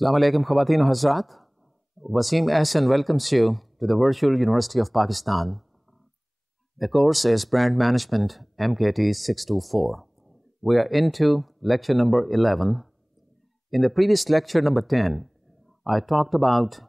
Assalamu alaikum Khawateen Hazrat. Waseem Ahsan welcomes you to the Virtual University of Pakistan. The course is Brand Management MKT 624. We are into lecture number 11. In the previous lecture number 10, I talked about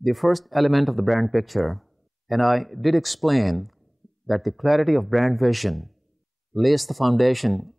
the first element of the brand picture and I did explain that the clarity of brand vision lays the foundation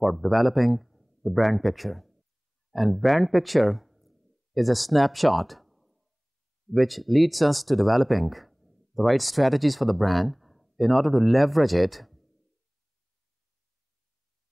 for developing the brand picture. And brand picture is a snapshot which leads us to developing the right strategies for the brand in order to leverage it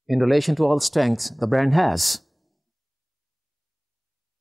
in relation to all strengths the brand has.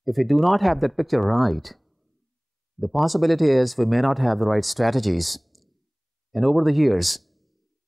If we do not have that picture right, the possibility is we may not have the right strategies, and over the years,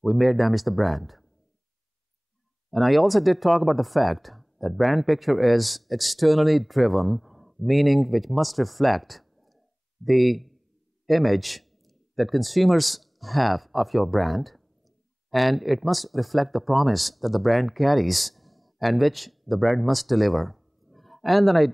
we may damage the brand. And I also did talk about the fact that brand picture is externally driven, meaning which must reflect the image that consumers have of your brand, and it must reflect the promise that the brand carries and which the brand must deliver. And then I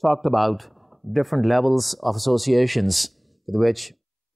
talked about different levels of associations with which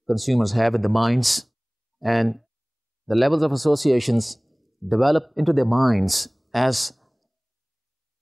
consumers have in the minds, and the levels of associations develop into their minds as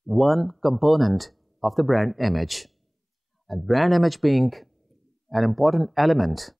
one component of the brand image. And brand image being an important element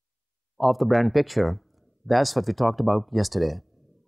of the brand picture, that's what we talked about yesterday.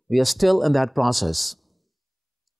We are still in that process.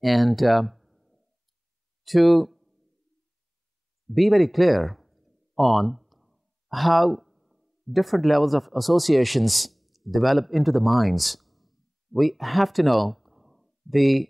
And uh, to be very clear on how different levels of associations develop into the minds, we have to know the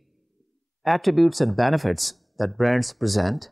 attributes and benefits that brands present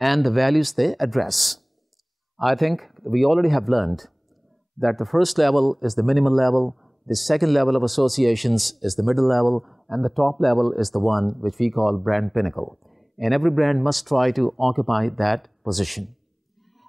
and the values they address. I think we already have learned that the first level is the minimal level, the second level of associations is the middle level, and the top level is the one which we call brand pinnacle. And every brand must try to occupy that position.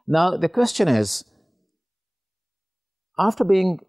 Now, the question is, after being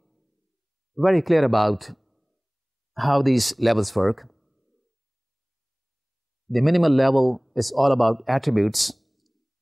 very clear about how these levels work, the minimal level is all about attributes.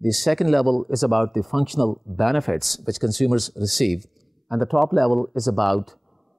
The second level is about the functional benefits which consumers receive. And the top level is about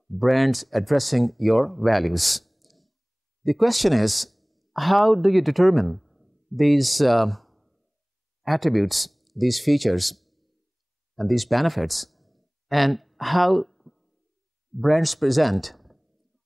brands addressing your values. The question is, how do you determine these uh, attributes, these features, and these benefits, and how brands present,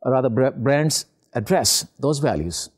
or rather brands address those values?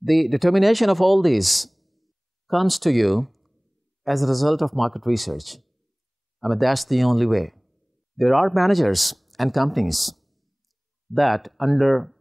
The determination of all these comes to you as a result of market research. I mean, that's the only way. There are managers and companies that, under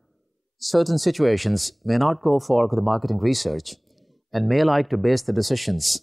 certain situations, may not go for the marketing research and may like to base the decisions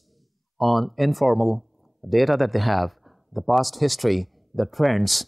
on informal data that they have, the past history, the trends,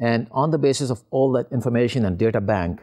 and on the basis of all that information and data bank,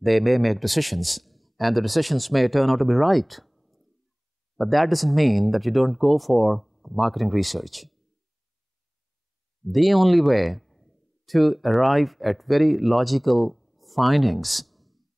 they may make decisions and the decisions may turn out to be right. But that doesn't mean that you don't go for marketing research. The only way to arrive at very logical findings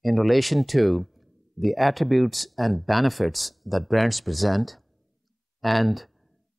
in relation to the attributes and benefits that brands present and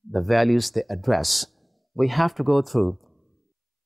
the values they address, we have to go through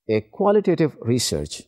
a qualitative research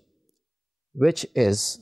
which is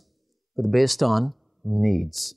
based on needs,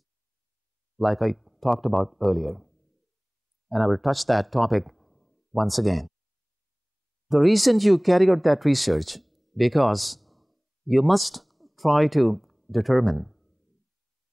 like I talked about earlier. And I will touch that topic once again. The reason you carry out that research, because you must try to determine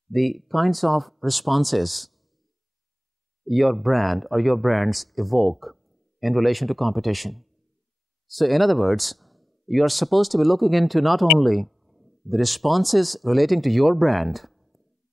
the kinds of responses your brand or your brands evoke in relation to competition. So in other words, you are supposed to be looking into not only the responses relating to your brand,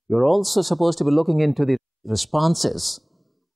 you're also supposed to be looking into the responses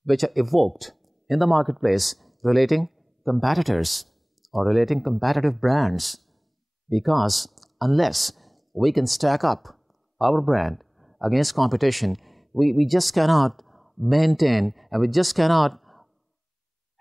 which are evoked in the marketplace relating competitors or relating competitive brands because unless we can stack up our brand against competition, we, we just cannot maintain and we just cannot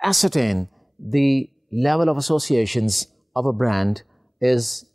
ascertain the level of associations of a brand is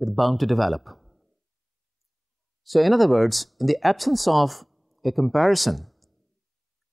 bound to develop. So in other words, in the absence of a comparison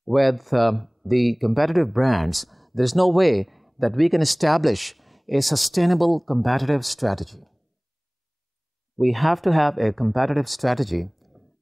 with uh, the competitive brands, there's no way that we can establish a sustainable competitive strategy. We have to have a competitive strategy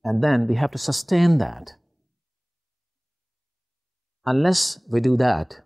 and then we have to sustain that. Unless we do that,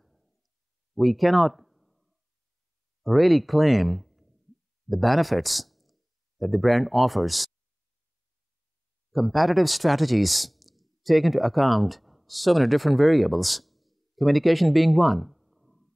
we cannot really claim the benefits that the brand offers. Competitive strategies take into account so many different variables, communication being one.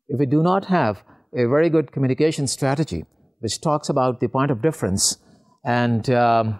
If we do not have a very good communication strategy, which talks about the point of difference and um,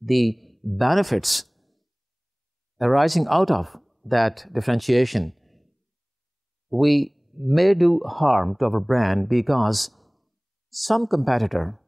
the benefits arising out of that differentiation, we may do harm to our brand because some competitor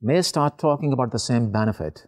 may start talking about the same benefit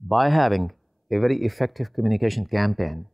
by having a very effective communication campaign,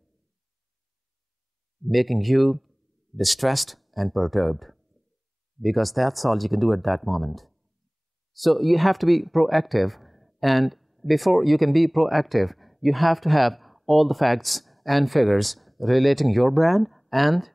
making you distressed and perturbed because that's all you can do at that moment. So you have to be proactive and before you can be proactive, you have to have all the facts and figures relating your brand and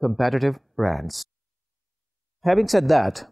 competitive brands. Having said that,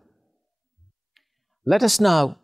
let us now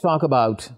talk about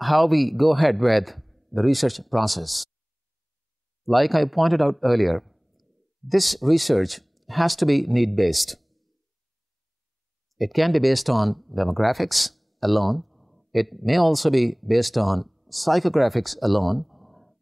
how we go ahead with the research process. Like I pointed out earlier, this research has to be need-based. It can be based on demographics alone. It may also be based on psychographics alone.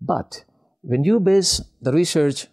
But when you base the research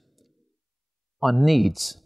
on needs,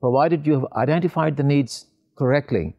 provided you have identified the needs correctly,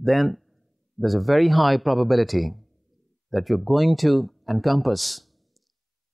then there's a very high probability that you're going to encompass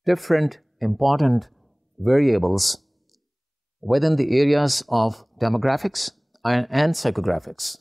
different important variables within the areas of demographics and, and psychographics.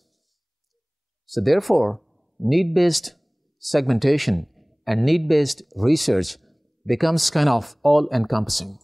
So therefore, need-based segmentation and need-based research becomes kind of all-encompassing.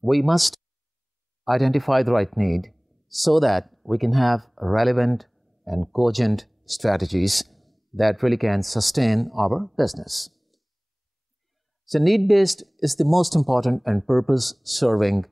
We must identify the right need so that we can have relevant and cogent strategies that really can sustain our business. So need-based is the most important and purpose-serving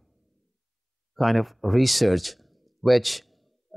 kind of research which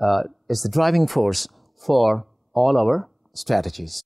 uh, is the driving force for all our strategies.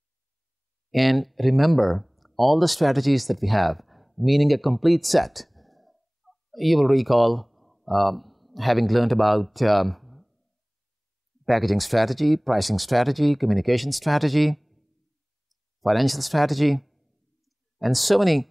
And remember, all the strategies that we have, meaning a complete set, you will recall um, having learned about um, packaging strategy, pricing strategy, communication strategy, financial strategy, and so many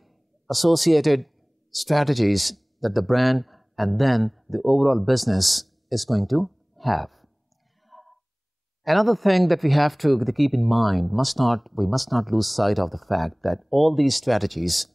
associated strategies that the brand and then the overall business is going to have. Another thing that we have to, keep in mind, must not, we must not lose sight of the fact that all these strategies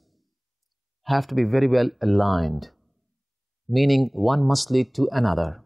have to be very well aligned, meaning one must lead to another.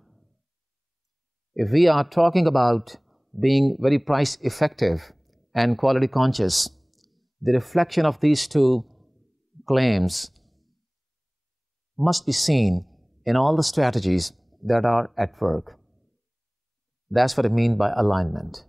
If we are talking about being very price effective and quality conscious, the reflection of these two claims must be seen in all the strategies that are at work. That's what I mean by alignment.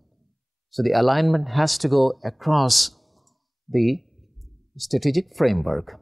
So the alignment has to go across the strategic framework.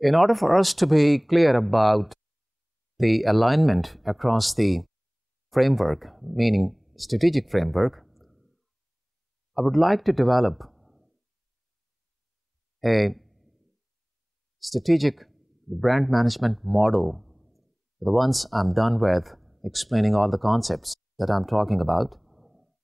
In order for us to be clear about the alignment across the framework, meaning strategic framework, I would like to develop a strategic brand management model. The ones I'm done with explaining all the concepts that I'm talking about.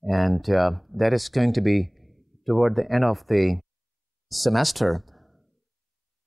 And uh, that is going to be toward the end of the semester.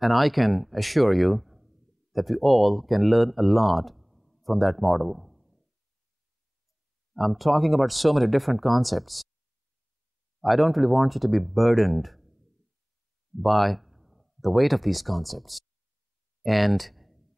And I can assure you that we all can learn a lot from that model. I'm talking about so many different concepts. I don't really want you to be burdened by the weight of these concepts. And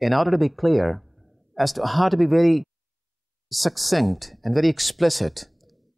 in order to be clear as to how to be very succinct and very explicit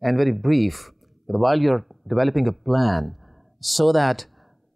and very brief while you're developing a plan so that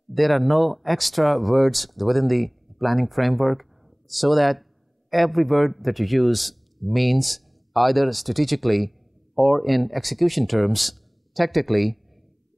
there are no extra words within the planning framework so that every word that you use means either strategically or in execution terms, tactically,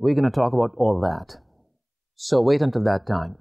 we're going to talk about all that. So wait until that time.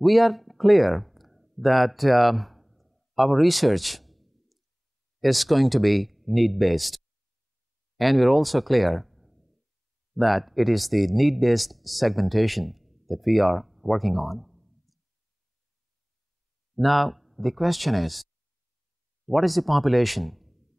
We are clear that um, our research is going to be need based. And we're also clear that it is the need based segmentation that we are working on. Now, the question is what is the population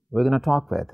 we're going to talk with?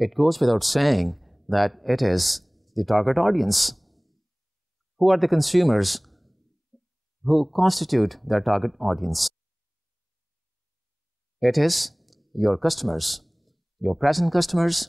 It goes without saying that it is the target audience. Who are the consumers who constitute their target audience? It is your customers, your present customers,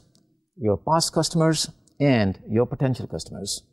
your past customers, and your potential customers.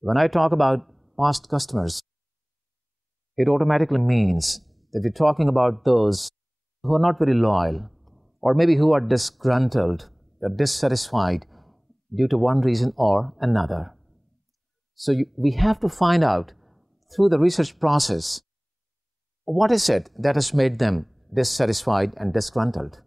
When I talk about past customers, it automatically means that we're talking about those who are not very loyal, or maybe who are disgruntled, or dissatisfied due to one reason or another. So you, we have to find out through the research process what is it that has made them dissatisfied and disgruntled?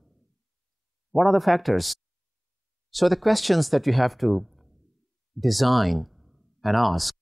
What are the factors? So the questions that you have to design and ask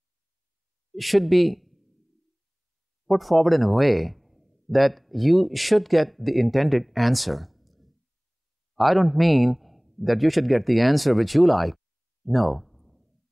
should be put forward in a way that you should get the intended answer. I don't mean that you should get the answer which you like. No.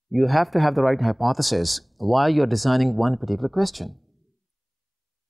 You have to have the right hypothesis while you're designing one particular question.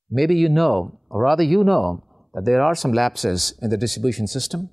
Maybe you know, or rather you know, that there are some lapses in the distribution system,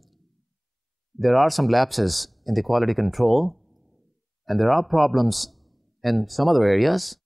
there are some lapses in the quality control, and there are problems in some other areas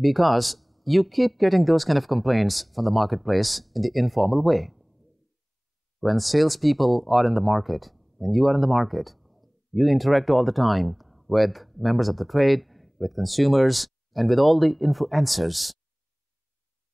because you keep getting those kind of complaints from the marketplace in the informal way. When salespeople are in the market, when you are in the market, you interact all the time with members of the trade, with consumers, and with all the influencers.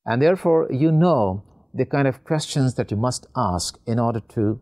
And therefore, you know the kind of questions that you must ask in order to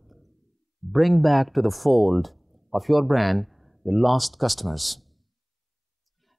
bring back to the fold of your brand the lost customers.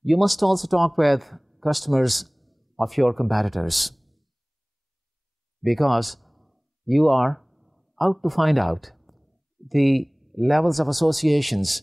You must also talk with customers of your competitors because you are out to find out the levels of associations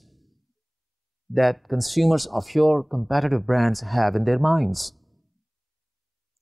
that consumers of your competitive brands have in their minds.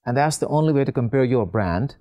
And that's the only way to compare your brand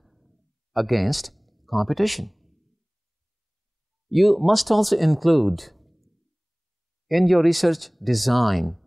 against competition. You must also include in your research design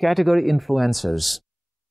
category influencers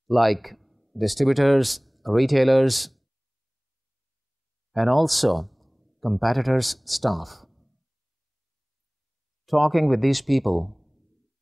like distributors, retailers, and also competitors' staff. Talking with these people,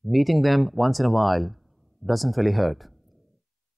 meeting them once in a while, doesn't really hurt.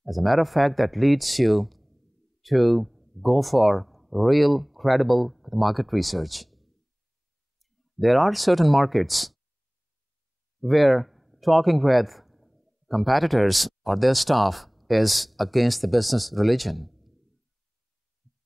As a matter of fact, that leads you to go for real, credible market research. There are certain markets where talking with competitors or their staff is against the business religion.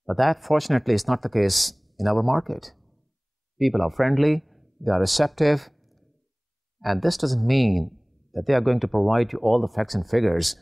But that, fortunately, is not the case in our market. People are friendly, they are receptive, and this doesn't mean that they are going to provide you all the facts and figures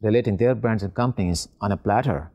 relating their brands and companies on a platter.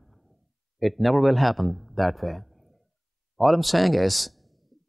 It never will happen that way. All I'm saying is,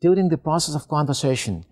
during the process of conversation,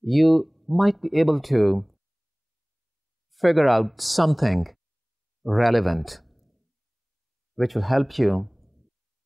you might be able to figure out something relevant which will help you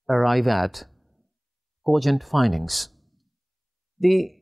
arrive at cogent findings. The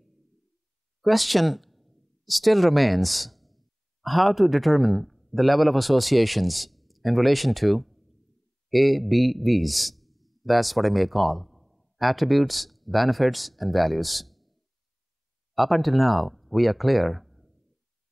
question still remains how to determine the level of associations in relation to ABVs. That's what I may call attributes, benefits, and values. Up until now, we are clear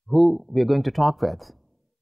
who we are going to talk with,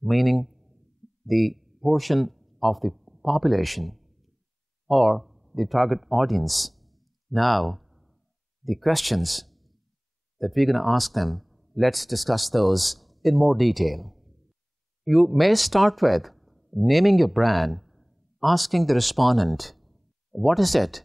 meaning the portion of the population or the target audience. Now, the questions that we're going to ask them, let's discuss those in more detail. You may start with naming your brand, asking the respondent, what is it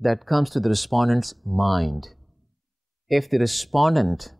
that comes to the respondent's mind? If the respondent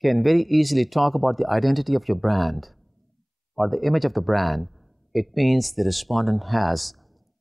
can very easily talk about the identity of your brand or the image of the brand, it means the respondent has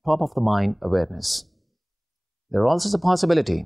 top of the mind awareness. There also is a possibility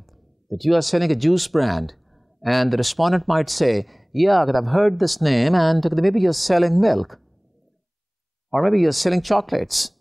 that you are selling a juice brand And the respondent might say, Yeah, I've heard this name, and maybe you're selling milk, or maybe you're selling chocolates,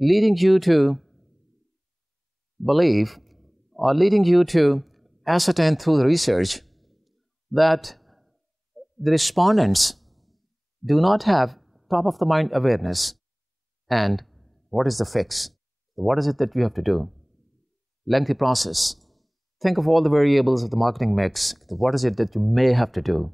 leading you to believe or leading you to ascertain through the research that the respondents do not have top of the mind awareness and what is the fix? What is it that you have to do? Lengthy process. Think of all the variables of the marketing mix. What is it that you may have to do?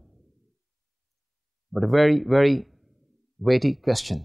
But a very, very weighty question.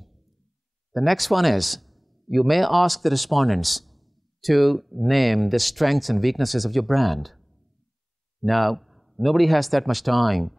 The next one is you may ask the respondents to name the strengths and weaknesses of your brand. Now, nobody has that much time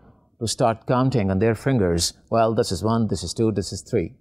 to start counting on their fingers, well, this is one, this is two, this is three.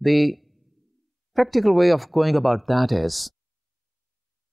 The practical way of going about that is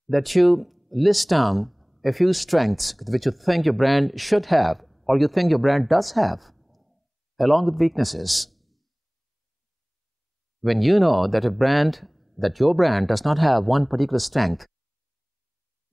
that you list down a few strengths which you think your brand should have or you think your brand does have, along with weaknesses. When you know that a brand, that your brand does not have one particular strength,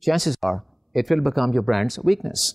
chances are it will become your brand's weakness.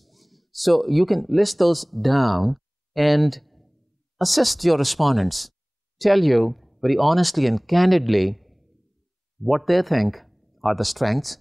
So you can list those down and assist your respondents, tell you very honestly and candidly what they think are the strengths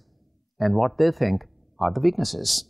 and what they think are the weaknesses.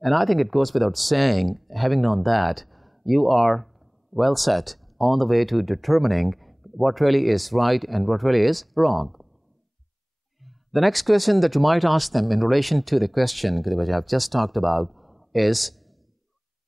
And I think it goes without saying, having known that, you are well set on the way to determining what really is right and what really is wrong. The next question that you might ask them in relation to the question which I've just talked about is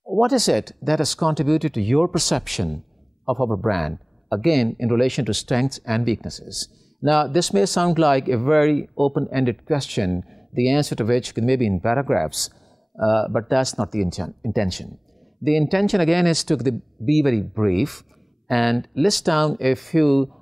what is it that has contributed to your perception of our brand, again, in relation to strengths and weaknesses? Now, this may sound like a very open ended question, the answer to which may be in paragraphs, uh, but that's not the inten intention. The intention, again, is to be very brief and list down a few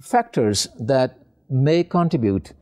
factors that may contribute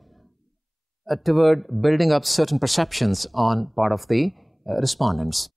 uh, toward building up certain perceptions on part of the uh, respondents.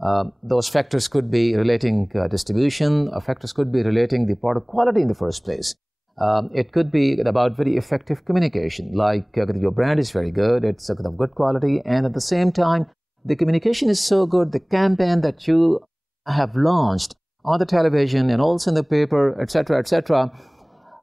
Uh, those factors could be relating uh, distribution, factors could be relating the product quality in the first place. Um, it could be about very effective communication, like uh, your brand is very good, it's of good quality, and at the same time, the communication is so good, the campaign that you have launched on the television and also in the paper, etc., etc.,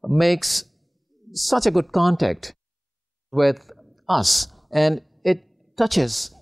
makes such a good contact with us, and it touches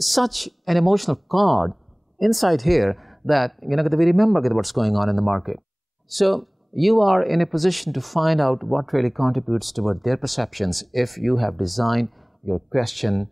such an emotional card inside here that you know we remember what's going on in the market. So you are in a position to find out what really contributes toward their perceptions if you have designed your question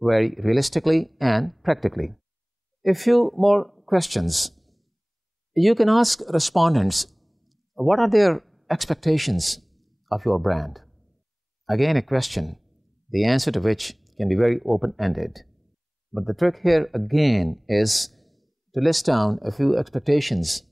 very realistically and practically. A few more questions. You can ask respondents what are their expectations of your brand? Again, a question, the answer to which can be very open ended. But the trick here again is to list down a few expectations.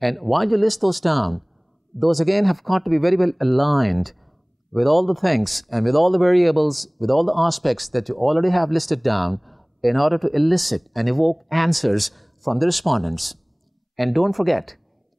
And while you list those down, those again have got to be very well aligned with all the things and with all the variables, with all the aspects that you already have listed down in order to elicit and evoke answers from the respondents. And don't forget,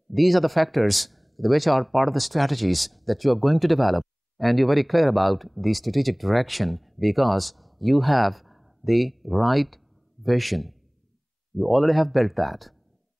these are the factors which are part of the strategies that you are going to develop and you're very clear about the strategic direction because you have the right vision. You already have built that,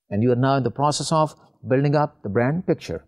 and you are now in the process of building up the brand picture.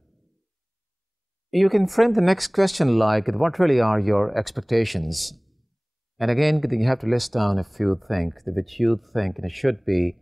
You can frame the next question like, what really are your expectations? And again, you have to list down a few things which you think and should be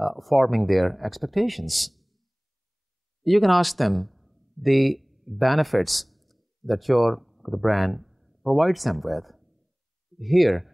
uh, forming their expectations. You can ask them the benefits that your the brand provides them with. Here,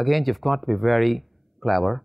again, you've got to be very clever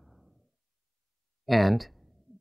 and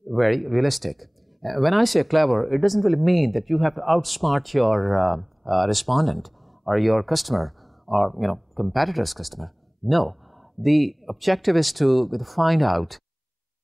very realistic. Uh, when I say clever, it doesn't really mean that you have to outsmart your uh, uh, respondent or your customer or you know competitor's customer. No, the objective is to, find out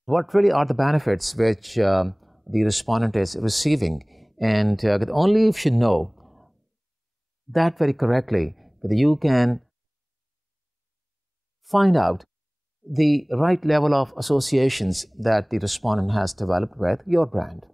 what really are the benefits which um, the respondent is receiving, and uh, only if you know that very correctly, that you can find out the right level of associations that the respondent has developed with your brand.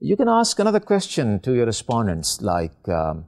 You can ask another question to your respondents like, um,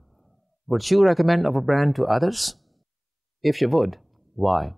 would you recommend our brand to others? If you would, why?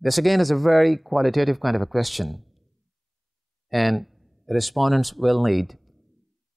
This again is a very qualitative kind of a question, and respondents will need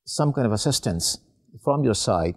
some kind of assistance from your side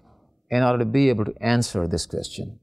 in order to be able to answer this question.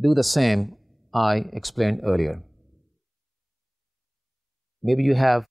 Do the same I explained earlier. Maybe you have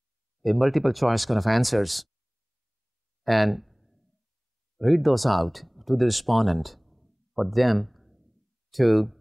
a multiple choice kind of answers and read those out to the respondent for them to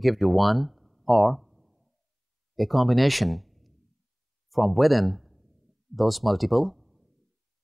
give you one or a combination from within those multiple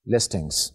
listings.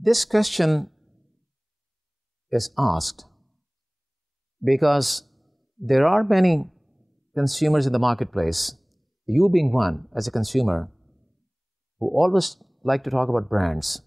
This question is asked because there are many consumers in the marketplace, you being one as a consumer, who always like to talk about brands.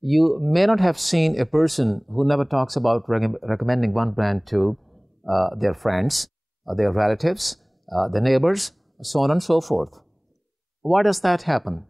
You may not have seen a person who never talks about recommending one brand to uh, their friends, uh, their relatives, uh, their neighbors, so on and so forth. Why does that happen?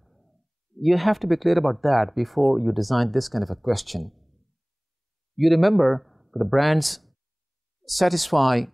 You have to be clear about that before you design this kind of a question. You remember the brands satisfy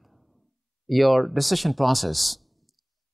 your decision process,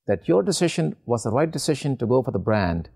that your decision was the right decision to go for the brand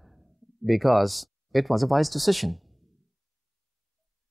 because it was a wise decision.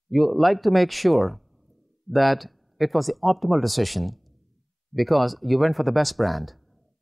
You like to make sure that it was the optimal decision because you went for the best brand.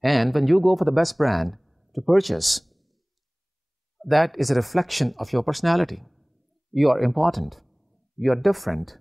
And when you go for the best brand to purchase, that is a reflection of your personality. You are important. You are different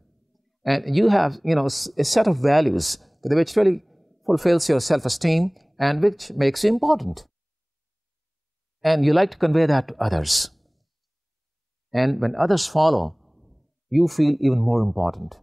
and you have you know a set of values which really fulfills your self-esteem and which makes you important. And you like to convey that to others. And when others follow you feel even more important.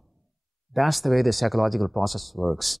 That's the way the psychological process works.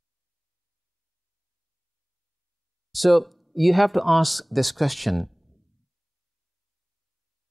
So you have to ask this question.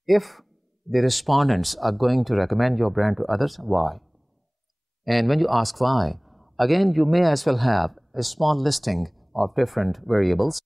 If the respondents are going to recommend your brand to others why and when you ask why, again you may as well have a small listing of different variables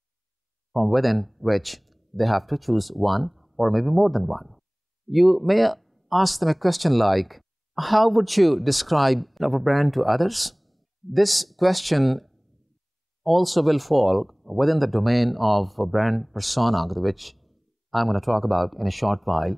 from within which they have to choose one or maybe more than one. You may ask them a question like, how would you describe our brand to others? This question also will fall within the domain of a brand persona, which I'm going to talk about in a short while.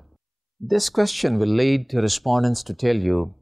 This question will lead to respondents to tell you,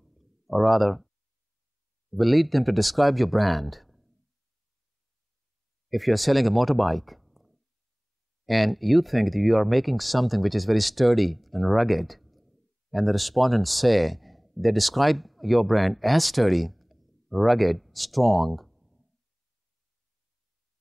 or rather will lead them to describe your brand. If you're selling a motorbike and you think that you are making something which is very sturdy and rugged, and the respondents say they describe your brand as sturdy, rugged, strong,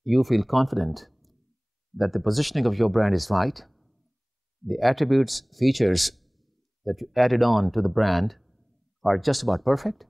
you feel confident that the positioning of your brand is right, the attributes, features that you added on to the brand are just about perfect,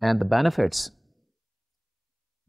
and the benefits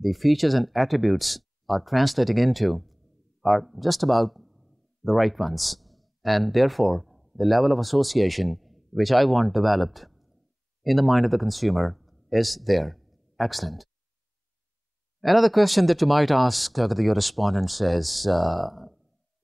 the features and attributes are translating into are just about the right ones and therefore the level of association which I want developed in the mind of the consumer is there. Excellent. Another question that you might ask uh, your respondents says, uh,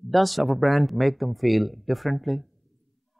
does our brand make them feel differently?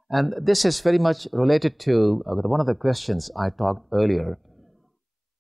And this is very much related to uh, one of the questions I talked earlier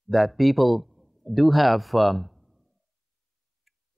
that people do have um,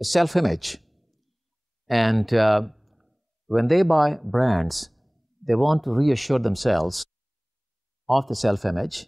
a self-image and uh, when they buy brands, they want to reassure themselves of the self-image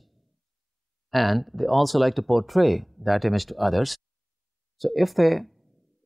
and they also like to portray that image to others. So if they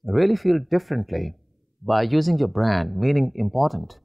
really feel differently by using your brand, meaning important,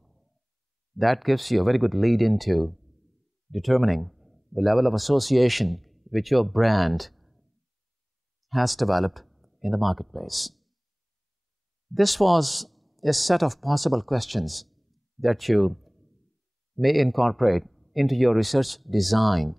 that gives you a very good lead into determining the level of association which your brand has developed in the marketplace. This was a set of possible questions that you may incorporate into your research design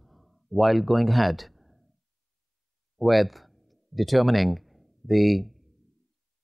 while going ahead with determining the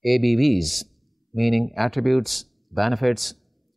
ABVs, meaning attributes, benefits,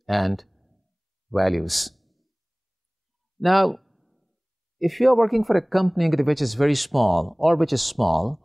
and values. Now, if you are working for a company which is very small or which is small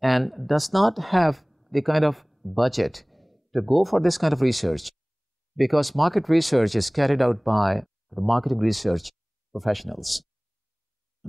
and does not have the kind of budget to go for this kind of research, because market research is carried out by the marketing research professionals.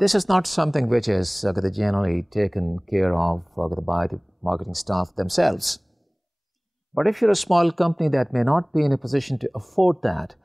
this is not something which is uh, generally taken care of uh, by the marketing staff themselves. But if you're a small company that may not be in a position to afford that,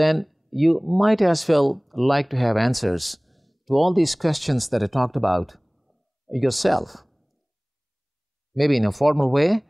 then you might as well like to have answers to all these questions that I talked about yourself. Maybe in a formal way,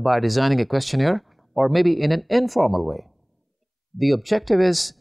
by designing a questionnaire, or maybe in an informal way. The objective is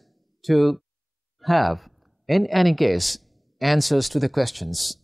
to have, in any case, answers to the questions.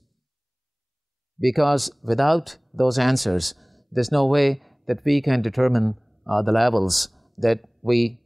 Because without those answers, there's no way that we can determine uh, the levels that we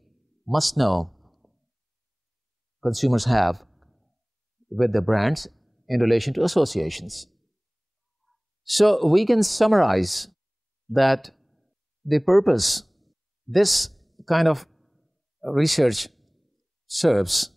must know consumers have with the brands in relation to associations. So we can summarize that the purpose this kind of research serves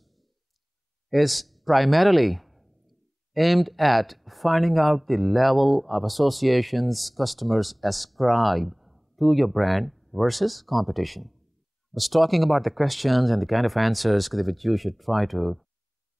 is primarily aimed at finding out the level of associations customers ascribe to your brand versus competition. I was talking about the questions and the kind of answers which you should try to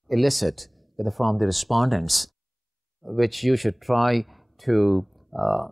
elicit from the respondents, which you should try to, uh,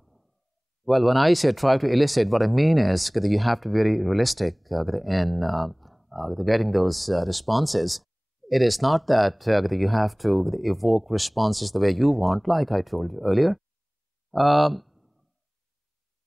well, when I say try to elicit, what I mean is that you have to be very realistic uh, in uh, uh getting those responses. It is not that you have to evoke responses the way you want, like I told you earlier. Um,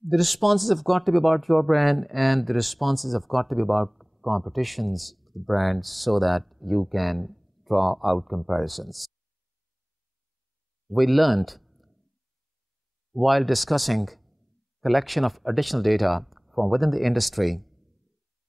the responses have got to be about your brand and the responses have got to be about competition's brands so that you can draw out comparisons. We learned while discussing collection of additional data from within the industry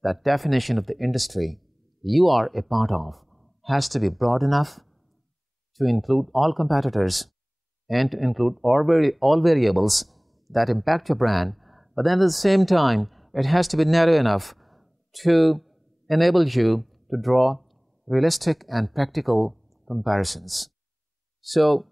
that definition of the industry you are a part of has to be broad enough to include all competitors and to include all, vari all variables that impact your brand, but then at the same time, it has to be narrow enough to enable you to draw realistic and practical comparisons. So,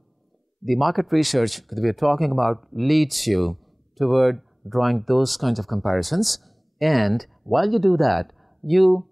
the market research that we are talking about leads you toward drawing those kinds of comparisons, and while you do that, you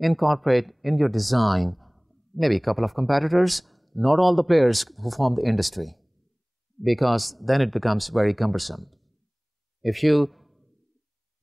incorporate in your design maybe a couple of competitors, not all the players who form the industry, because then it becomes very cumbersome. If you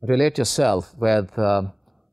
relate yourself with uh,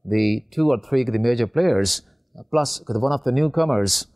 the two or three the major players, plus one of the newcomers,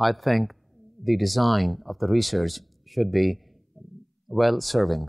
I think the design of the research should be well serving.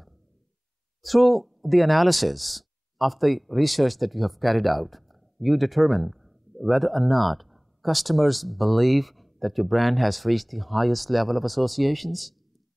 Through the analysis of the research that you have carried out, you determine whether or not customers believe that your brand has reached the highest level of associations,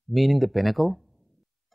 meaning the pinnacle?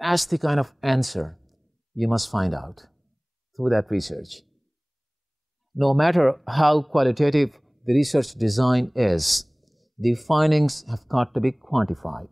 That's the kind of answer you must find out through that research. No matter how qualitative the research design is, the findings have got to be quantified.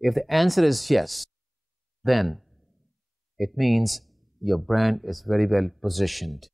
If the answer is yes, then it means your brand is very well positioned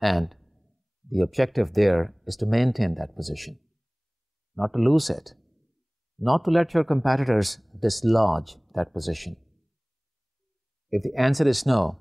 and the objective there is to maintain that position, not to lose it, not to let your competitors dislodge that position. If the answer is no,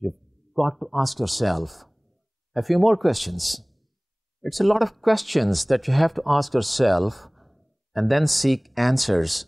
you've got to ask yourself a few more questions. It's a lot of questions that you have to ask yourself and then seek answers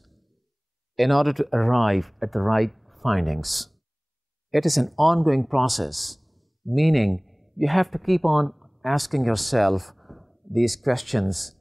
in order to arrive at the right findings. It is an ongoing process, meaning you have to keep on asking yourself these questions,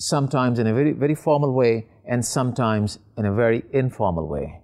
sometimes in a very, very formal way and sometimes in a very informal way.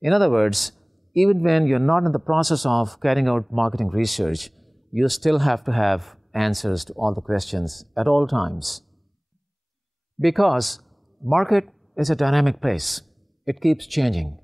In other words, even when you're not in the process of carrying out marketing research, you still have to have answers to all the questions at all times. Because market is a dynamic place. It keeps changing.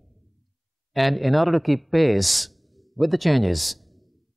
And in order to keep pace with the changes,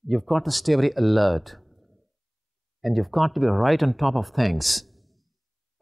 you've got to stay very alert and you've got to be right on top of things.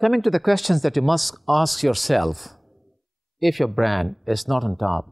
Coming to the questions that you must ask yourself if your brand is not on top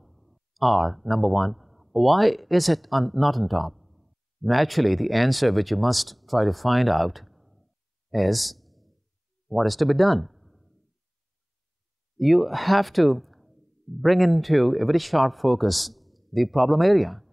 are number one, why is it on, not on top? Naturally, the answer which you must try to find out is what is to be done. You have to bring into a very sharp focus the problem area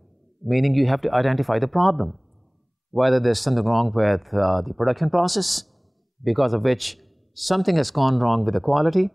meaning you have to identify the problem, whether there's something wrong with uh, the production process, because of which something has gone wrong with the quality,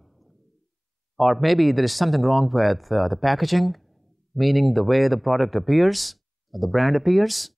or maybe there is something wrong with uh, the packaging, meaning the way the product appears, or the brand appears.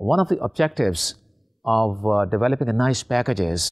One of the objectives of uh, developing a nice package is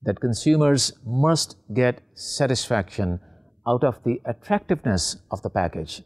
that consumers must get satisfaction out of the attractiveness of the package.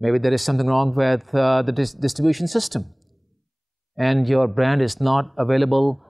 Maybe there is something wrong with uh, the dis distribution system and your brand is not available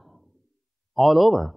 all over.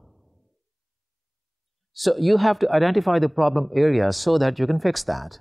So you have to identify the problem area so that you can fix that.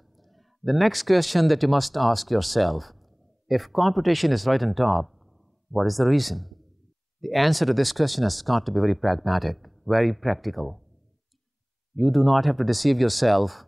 The next question that you must ask yourself, if competition is right on top, what is the reason? The answer to this question has got to be very pragmatic, very practical. You do not have to deceive yourself.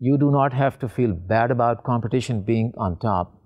You do not have to feel bad about competition being on top.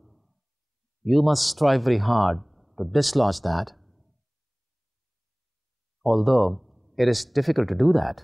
You must strive very hard to dislodge that. Although it is difficult to do that,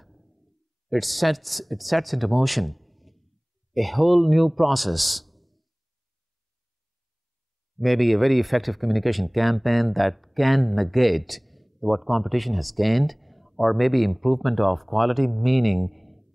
it sets, it sets into motion a whole new process maybe a very effective communication campaign that can negate what competition has gained, or maybe improvement of quality, meaning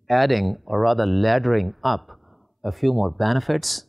adding or rather laddering up a few more benefits.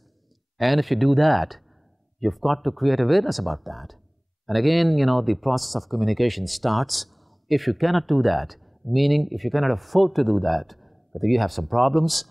And if you do that, you've got to create awareness about that. And again, you know, the process of communication starts. If you cannot do that, meaning if you cannot afford to do that, whether you have some problems,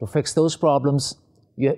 to fix those problems, you,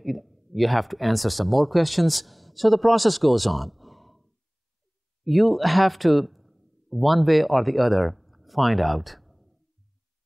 you have to answer some more questions, so the process goes on. You have to, one way or the other, find out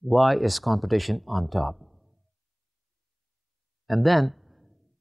why is competition on top. And then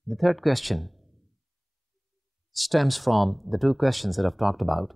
the third question stems from the two questions that I've talked about.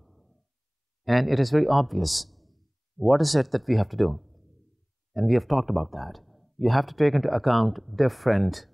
And it is very obvious what is it that we have to do? And we have talked about that. You have to take into account different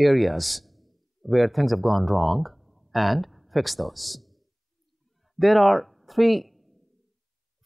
areas where things have gone wrong and fix those. There are three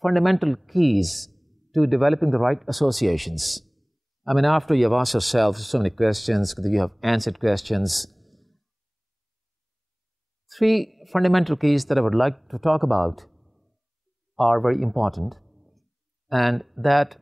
fundamental keys to developing the right associations. I mean, after you have asked yourself so many questions, you have answered questions, three fundamental keys that I would like to talk about are very important, and that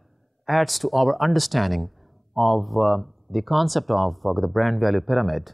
adds to our understanding of uh, the concept of uh, the brand value pyramid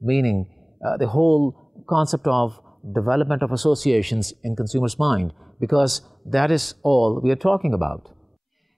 meaning uh, the whole concept of development of associations in consumers' mind, because that is all we are talking about.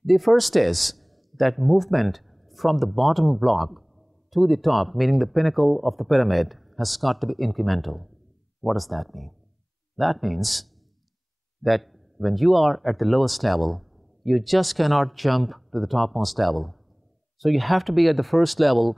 The first is that movement from the bottom block to the top, meaning the pinnacle of the pyramid, has got to be incremental. What does that mean? That means that when you are at the lowest level, you just cannot jump to the topmost level. So you have to be at the first level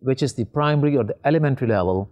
which is the primary or the elementary level,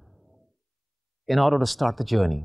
in order to start the journey.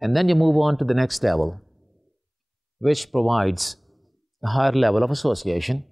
And then you move on to the next level, which provides a higher level of association.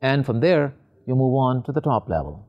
And from there, you move on to the top level.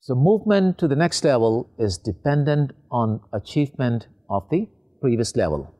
So movement to the next level is dependent on achievement of the previous level.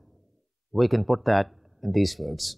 We can put that in these words.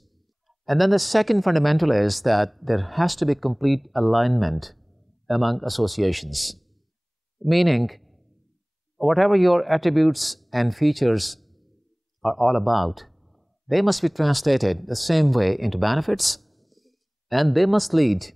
And then the second fundamental is that there has to be complete alignment among associations, meaning whatever your attributes and features are all about, they must be translated the same way into benefits and they must lead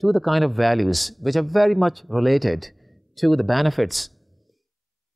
to the kind of values which are very much related to the benefits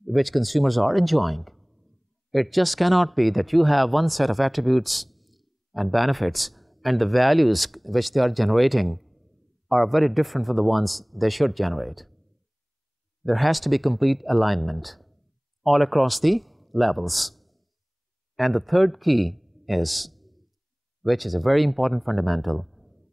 which consumers are enjoying. It just cannot be that you have one set of attributes and benefits, and the values which they are generating are very different from the ones they should generate. There has to be complete alignment all across the levels. And the third key is, which is a very important fundamental,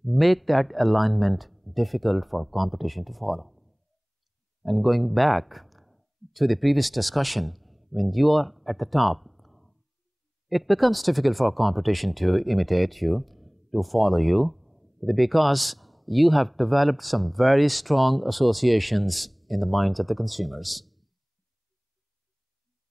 make that alignment difficult for competition to follow. And going back to the previous discussion, when you are at the top, it becomes difficult for a competition to imitate you, to follow you, because you have developed some very strong associations in the minds of the consumers.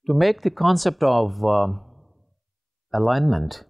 To make the concept of uh, alignment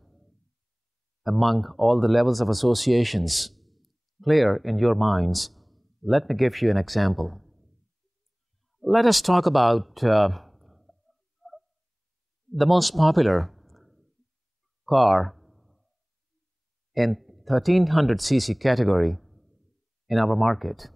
among all the levels of associations clear in your minds, let me give you an example. Let us talk about uh, the most popular car in 1300 cc category in our market.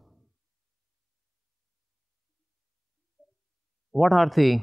What are the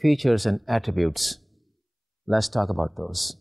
features and attributes? Let's talk about those.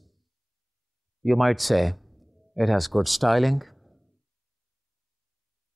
You might say it has good styling,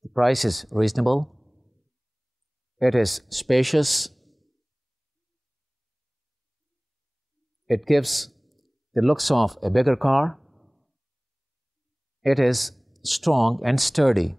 the price is reasonable, it is spacious, it gives the looks of a bigger car, it is strong and sturdy.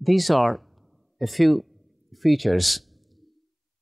These are a few features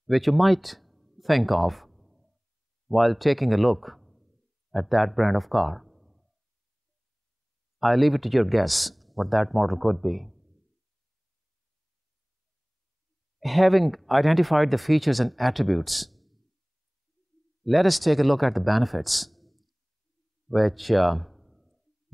which you might think of while taking a look at that brand of car. I leave it to your guess what that model could be. Having identified the features and attributes, let us take a look at the benefits which uh,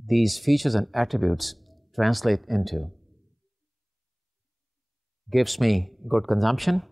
these features and attributes translate into. Gives me good consumption,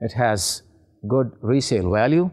it has good resale value.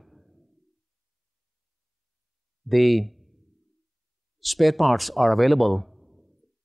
The spare parts are available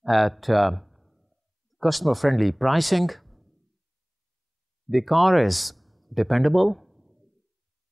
at uh, customer friendly pricing. The car is dependable.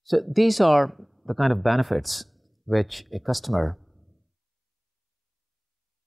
So, these are the kind of benefits which a customer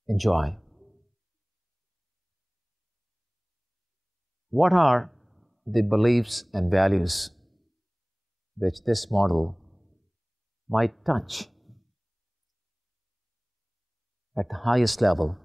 enjoy. What are the beliefs and values which this model might touch at the highest level.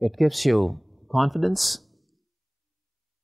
It gives you confidence.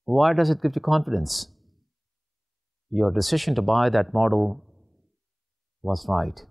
Why does it give you confidence? Your decision to buy that model was right.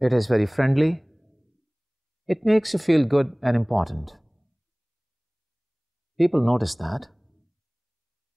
It is very friendly, it makes you feel good and important. People notice that.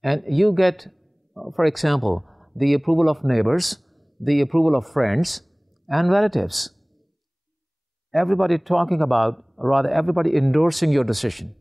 And you get, uh, for example, the approval of neighbors, the approval of friends and relatives. Everybody talking about, or rather, everybody endorsing your decision.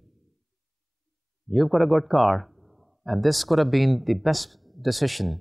You've got a good car, and this could have been the best decision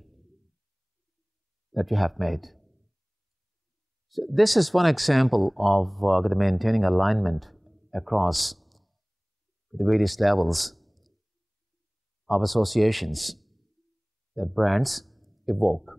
that you have made. So this is one example of uh, maintaining alignment across the various levels of associations that brands evoke.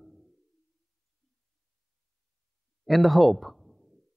In the hope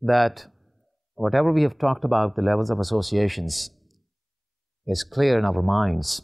that whatever we have talked about, the levels of associations, is clear in our minds,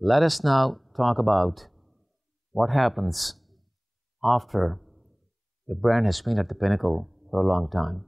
let us now talk about what happens after the brand has been at the pinnacle for a long time.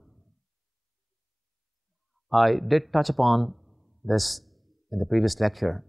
I did touch upon this in the previous lecture.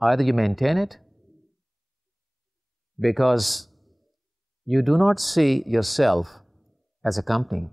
Either you maintain it because you do not see yourself as a company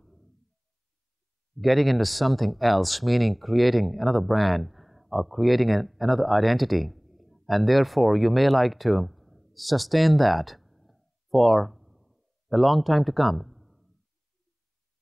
getting into something else, meaning creating another brand or creating an, another identity, and therefore you may like to sustain that for a long time to come.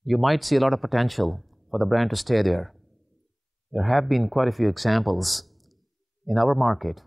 You might see a lot of potential for the brand to stay there. There have been quite a few examples in our market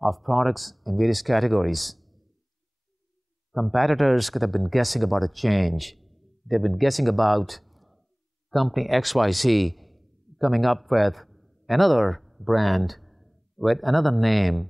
of products in various categories. Competitors could have been guessing about a change. They've been guessing about company XYZ coming up with another brand with another name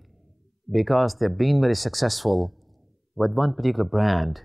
because they've been very successful with one particular brand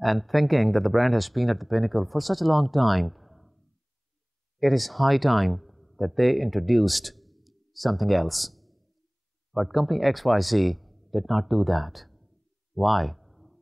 and thinking that the brand has been at the pinnacle for such a long time, it is high time that they introduced something else. But company XYZ did not do that. Why?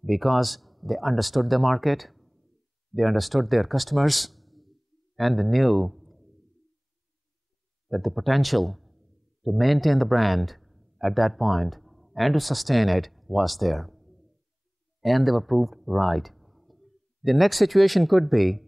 Because they understood the market, they understood their customers, and they knew that the potential to maintain the brand at that point and to sustain it was there and they were proved right. The next situation could be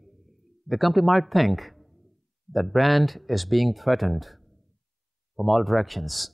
the company might think that brand is being threatened from all directions.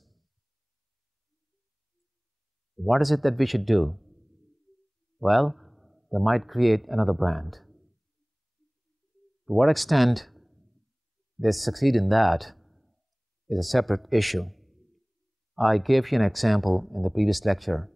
What is it that we should do? Well, they might create another brand. To what extent they succeed in that is a separate issue. I gave you an example in the previous lecture.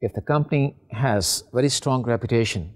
If the company has very strong reputation,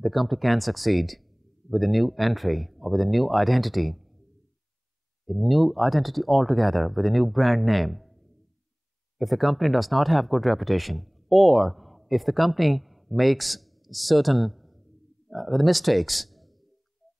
the company can succeed with a new entry or with a new identity, a new identity altogether with a new brand name. If the company does not have good reputation, or if the company makes certain uh, mistakes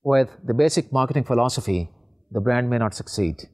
with the basic marketing philosophy, the brand may not succeed.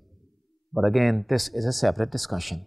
But again, this is a separate discussion.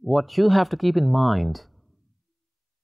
What you have to keep in mind,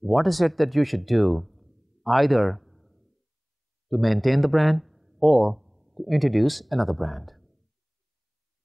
what is it that you should do either to maintain the brand or to introduce another brand.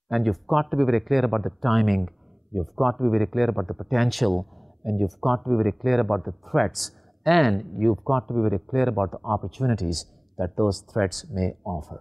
And you've got to be very clear about the timing, you've got to be very clear about the potential, and you've got to be very clear about the threats, and you've got to be very clear about the opportunities that those threats may offer.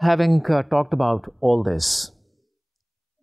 Having uh, talked about all this,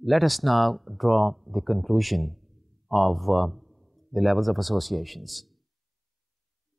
let us now draw the conclusion of uh, the levels of associations.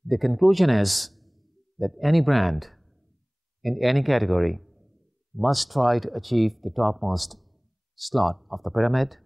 The conclusion is that any brand in any category must try to achieve the topmost slot of the pyramid.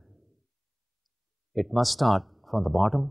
It must start from the bottom,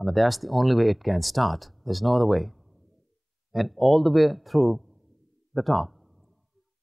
I mean, that's the only way it can start. There's no other way. And all the way through the top.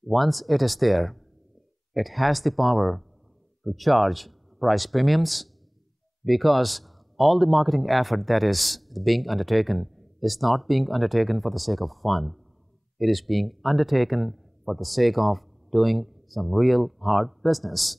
Once it is there, it has the power to charge price premiums because all the marketing effort that is being undertaken is not being undertaken for the sake of fun. It is being undertaken for the sake of doing some real hard business.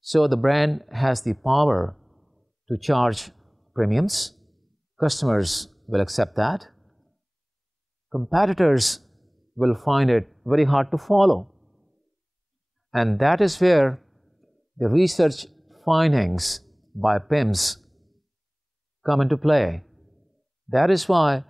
So the brand has the power to charge premiums. Customers will accept that. Competitors will find it very hard to follow. And that is where the research findings by PIMS come into play. That is why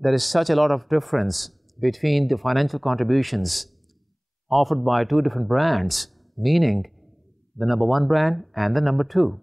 there is such a lot of difference between the financial contributions offered by two different brands, meaning the number one brand and the number two.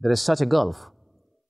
There is such a gulf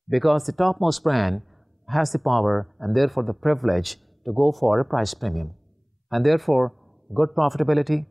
because the topmost brand has the power and therefore the privilege to go for a price premium and therefore good profitability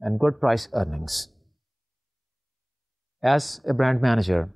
and good price earnings. As a brand manager,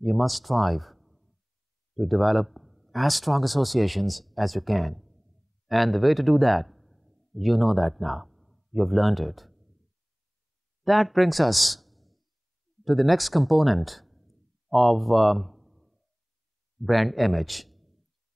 you must strive to develop as strong associations as you can. And the way to do that, you know that now. You've learned it. That brings us to the next component of um, brand image,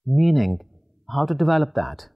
meaning how to develop that.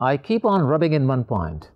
I keep on rubbing in one point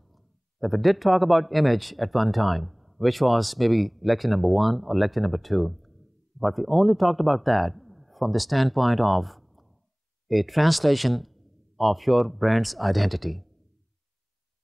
that we did talk about image at one time, which was maybe lecture number one or lecture number two, but we only talked about that from the standpoint of a translation of your brand's identity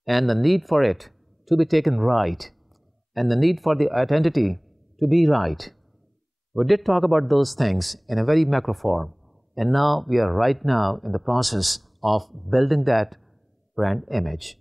and the need for it to be taken right and the need for the identity to be right. We did talk about those things in a very macro form and now we are right now in the process of building that brand image.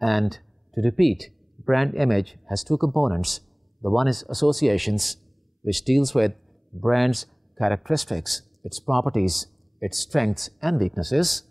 And to repeat, brand image has two components. The one is associations, which deals with brand's characteristics, its properties, its strengths and weaknesses.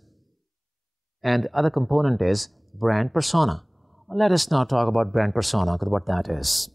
And the other component is brand persona. Let us now talk about brand persona, what that is.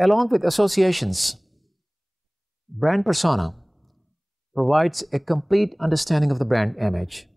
Along with associations, brand persona provides a complete understanding of the brand image.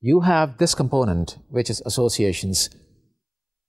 You have this component, which is associations,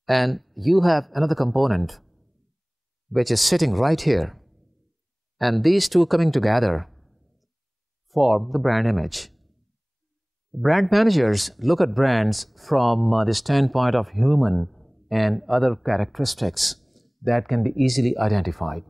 and you have another component, which is sitting right here. And these two coming together form the brand image. Brand managers look at brands from uh, the standpoint of human and other characteristics that can be easily identified.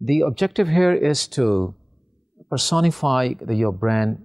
The objective here is to personify the, your brand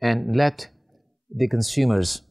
and let the consumers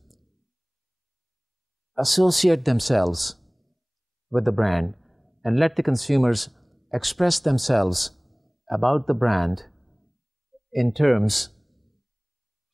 associate themselves with the brand and let the consumers express themselves about the brand in terms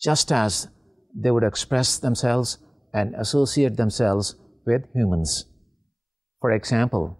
just as they would express themselves and associate themselves with humans. For example,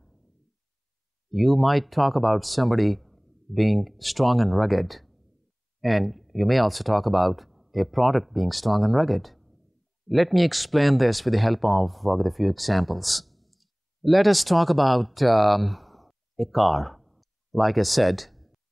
you might talk about somebody being strong and rugged, and you may also talk about a product being strong and rugged. Let me explain this with the help of uh, with a few examples. Let us talk about um, a car. Like I said,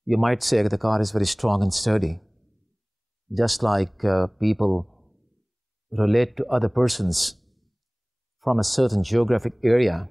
you might say the car is very strong and sturdy, just like uh, people relate to other persons from a certain geographic area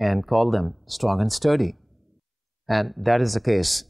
and call them strong and sturdy. And that is the case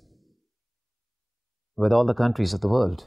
with all the countries of the world.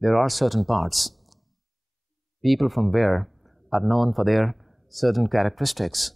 There are certain parts, people from where are known for their certain characteristics.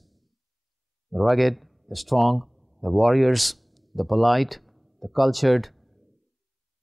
The rugged, the strong, the warriors, the polite, the cultured,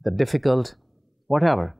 the difficult, whatever.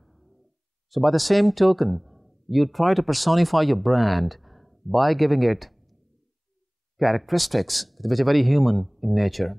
So, by the same token, you try to personify your brand by giving it characteristics which are very human in nature.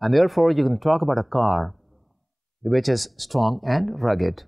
And therefore, you can talk about a car which is strong and rugged.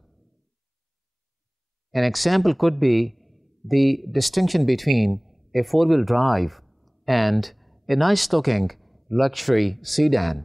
An example could be the distinction between a four wheel drive and a nice looking luxury sedan.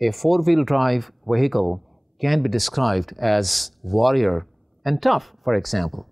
A four wheel drive vehicle can be described as warrior and tough, for example.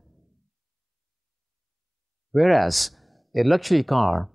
Whereas a luxury car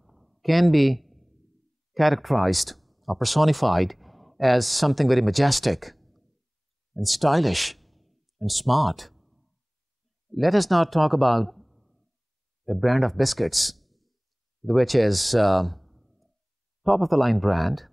can be characterized or personified as something very majestic and stylish and smart. Let us now talk about a brand of biscuits, which is uh, top of the line brand,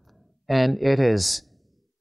and it is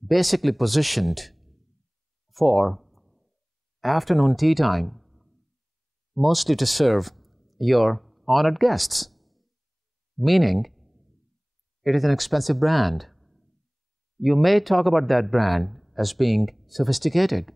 basically positioned for afternoon tea time, mostly to serve your honored guests, meaning it is an expensive brand. You may talk about that brand as being sophisticated,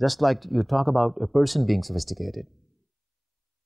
just like you talk about a person being sophisticated.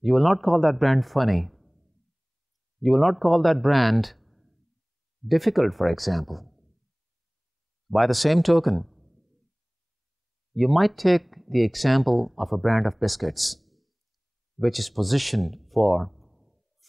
You will not call that brand funny. You will not call that brand difficult, for example. By the same token, you might take the example of a brand of biscuits which is positioned for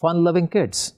fun loving kids.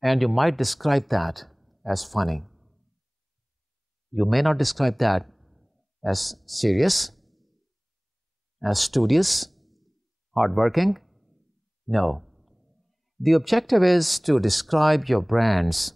And you might describe that as funny. You may not describe that as serious, as studious, hardworking. No. The objective is to describe your brands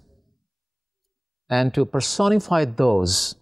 and to personify those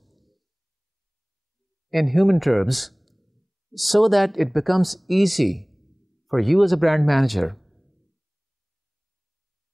in human terms so that it becomes easy for you as a brand manager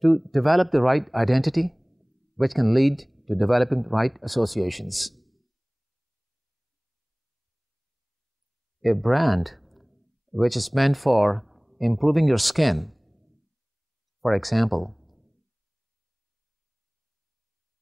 to develop the right identity, which can lead to developing the right associations. A brand which is meant for improving your skin, for example,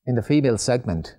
in the female segment,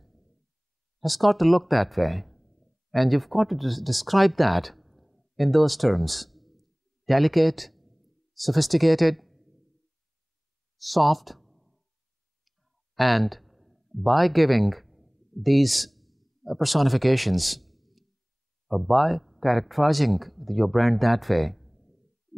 has got to look that way. And you've got to describe that in those terms delicate, sophisticated, soft, and by giving these uh, personifications or by characterizing your brand that way,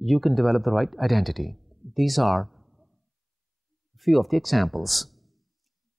you can develop the right identity. These are a few of the examples.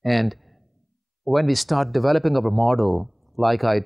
And when we start developing our model, like I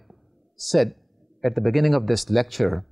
said at the beginning of this lecture,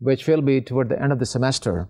which will be toward the end of the semester,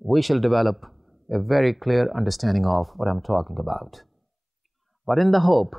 we shall develop a very clear understanding of what I'm talking about. But in the hope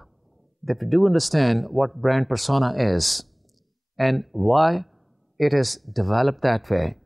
that we do understand what brand persona is and why it is developed that way,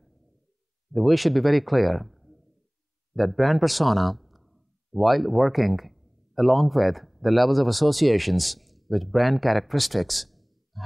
we should be very clear that brand persona, while working along with the levels of associations which brand characteristics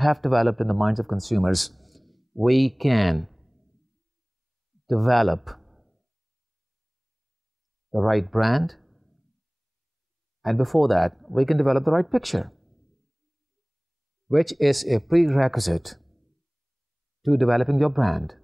have developed in the minds of consumers, we can develop the right brand, and before that, we can develop the right picture, which is a prerequisite to developing your brand.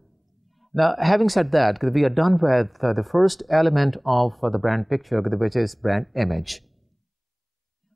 Now, having said that, we are done with uh, the first element of uh, the brand picture, which is brand image.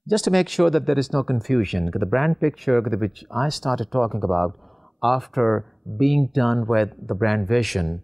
Just to make sure that there is no confusion, the brand picture which I started talking about after being done with the brand vision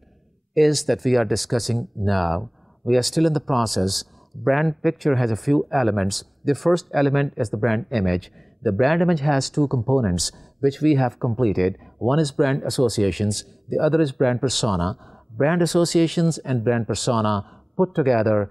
is that we are discussing now. We are still in the process. Brand picture has a few elements. The first element is the brand image. The brand image has two components which we have completed. One is brand associations, the other is brand persona. Brand associations and brand persona put together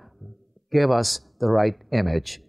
give us the right image.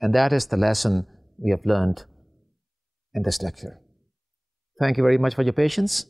And that is the lesson we have learned in this lecture. Thank you very much for your patience.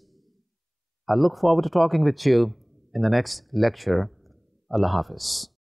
I look forward to talking with you in the next lecture. Allah Hafiz.